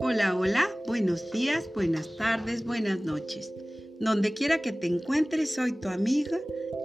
Hola, hola, buenos días, buenas tardes, buenas noches. Donde quiera que te encuentres, soy tu amiga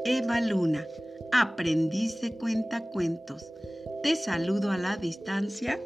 Eva Luna, aprendiz de cuentacuentos. Te saludo a la distancia,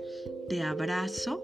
te abrazo,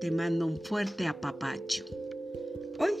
te mando un fuerte apapacho. Hoy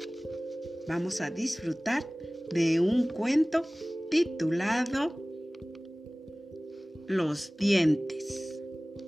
vamos a disfrutar de un cuento titulado Los dientes.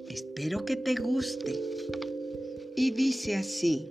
Espero que te guste. Y dice así.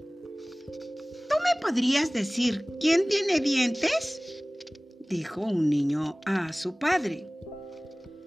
¿Tú me podrías decir quién tiene dientes? Dijo un niño a su padre.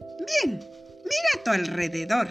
Bien, mira a tu alrededor.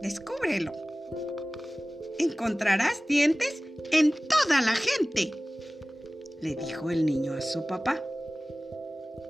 Descúbrelo. Encontrarás dientes en toda la gente, le dijo el niño a su papá.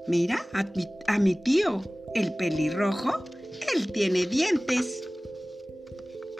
Mira a mi, a mi tío, el pelirrojo, él tiene dientes.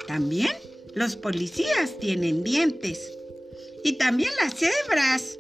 También los policías tienen dientes. Y también las cebras.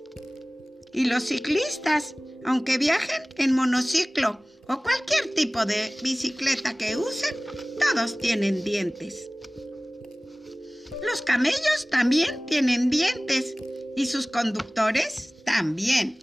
Y los ciclistas, aunque viajen en monociclo o cualquier tipo de bicicleta que usen, todos tienen dientes. Los camellos también tienen dientes y sus conductores también.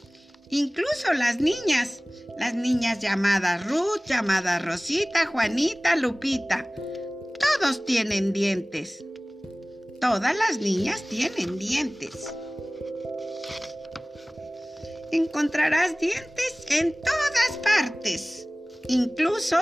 Incluso las niñas, las niñas llamadas Ruth, llamadas Rosita, Juanita, Lupita, todos tienen dientes. Todas las niñas tienen dientes. Encontrarás dientes en todas partes, incluso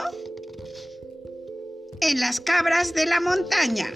en las cabras de la montaña.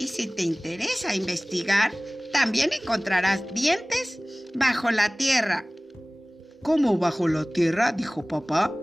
Y si te interesa investigar, también encontrarás dientes bajo la tierra. ¿Cómo bajo la tierra? dijo papá.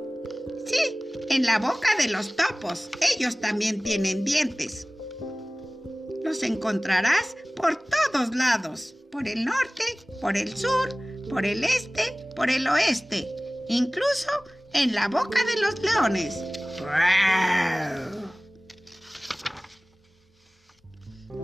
Sí, en la boca de los topos. Ellos también tienen dientes. Los encontrarás por todos lados. Por el norte, por el sur, por el este, por el oeste. Incluso en la boca de los leones.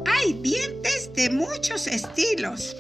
Hay dientes de muchos estilos.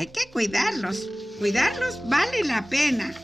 Hay que cuidarlos. Cuidarlos vale la pena.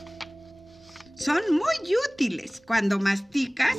Son muy útiles cuando masticas.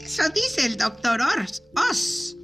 Eso dice el doctor Oz.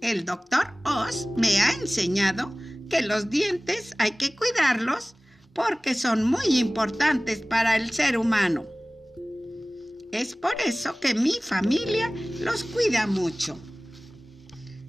El doctor Oz me ha enseñado que los dientes hay que cuidarlos porque son muy importantes para el ser humano. Es por eso que mi familia los cuida mucho.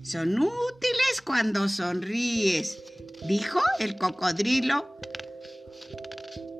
Son útiles cuando sonríes, dijo el cocodrilo,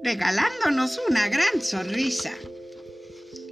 regalándonos una gran sonrisa.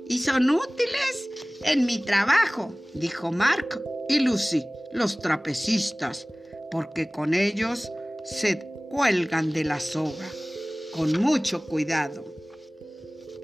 Y son útiles en mi trabajo, dijo Mark y Lucy, los trapecistas, porque con ellos se cuelgan de la soga, con mucho cuidado.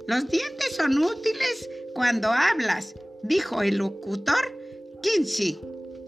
Los dientes son útiles cuando hablas, dijo el locutor Kinsey,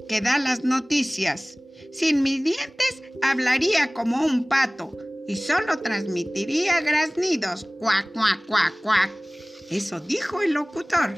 que da las noticias. Sin mis dientes hablaría como un pato y solo transmitiría graznidos. Cuac, cuac, cuac, cuac. Eso dijo el locutor.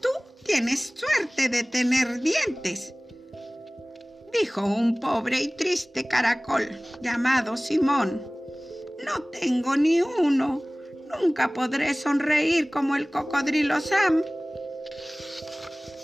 Tú tienes suerte de tener dientes, dijo un pobre y triste caracol llamado Simón. No tengo ni uno. Nunca podré sonreír como el cocodrilo Sam,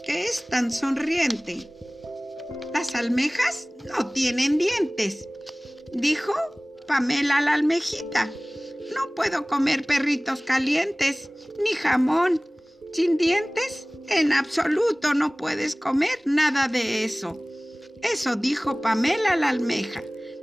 que es tan sonriente. Las almejas no tienen dientes, dijo Pamela la almejita. No puedo comer perritos calientes ni jamón. Sin dientes, en absoluto no puedes comer nada de eso. Eso dijo Pamela la almeja.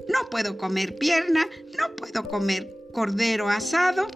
No puedo comer pierna, no puedo comer cordero asado,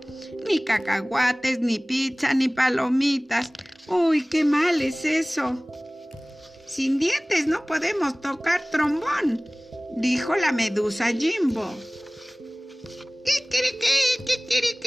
ni cacahuates, ni pizza, ni palomitas. Uy, qué mal es eso. Sin dientes no podemos tocar trombón, dijo la medusa Jimbo. ¡Kikiriki, kikiriki!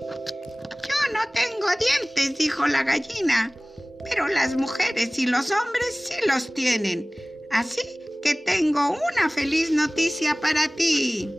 Yo no tengo dientes, dijo la gallina, pero las mujeres y los hombres sí los tienen. Así que tengo una feliz noticia para ti.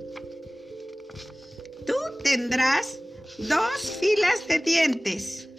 Tú tendrás dos filas de dientes.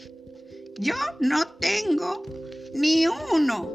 Yo no tengo ni uno.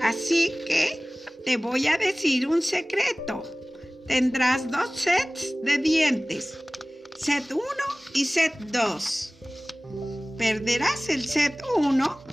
Así que te voy a decir un secreto. Tendrás dos sets de dientes. Set 1 y set 2. perderás el set 1,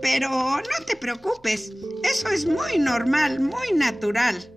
pero no te preocupes, eso es muy normal, muy natural.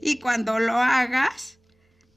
Y cuando lo hagas,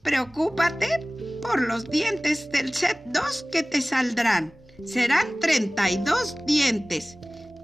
preocúpate por los dientes del set 2 que te saldrán. Serán 32 dientes,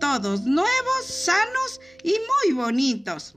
todos nuevos, sanos y muy bonitos.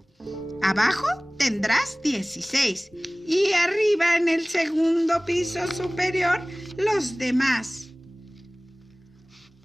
Abajo tendrás 16 y arriba en el segundo piso superior los demás.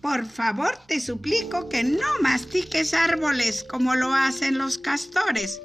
Por favor, te suplico que no mastiques árboles como lo hacen los castores,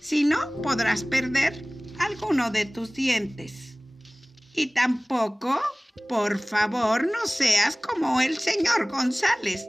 si no podrás perder alguno de tus dientes. Y tampoco, por favor, no seas como el señor González,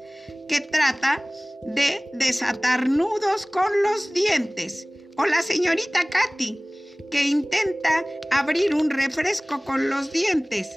que trata de desatar nudos con los dientes, o la señorita Katy, que intenta abrir un refresco con los dientes,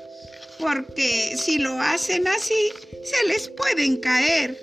porque si lo hacen así, se les pueden caer.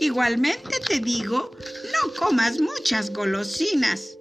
Igualmente te digo, no comas muchas golosinas.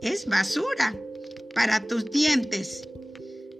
Es basura para tus dientes.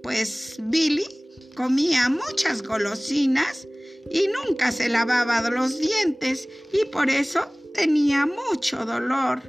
Pues Billy comía muchas golosinas y nunca se lavaba los dientes y por eso tenía mucho dolor.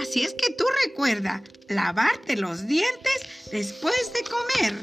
Así es que tú recuerda lavarte los dientes después de comer.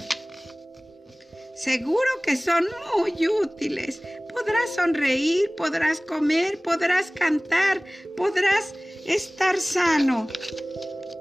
Seguro que son muy útiles. Podrás sonreír, podrás comer, podrás cantar, podrás estar sano.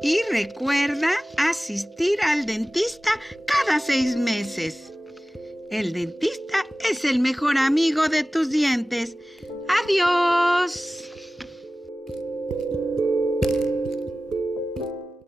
Y recuerda asistir al dentista cada seis meses. El dentista es el mejor amigo de tus dientes. Adiós.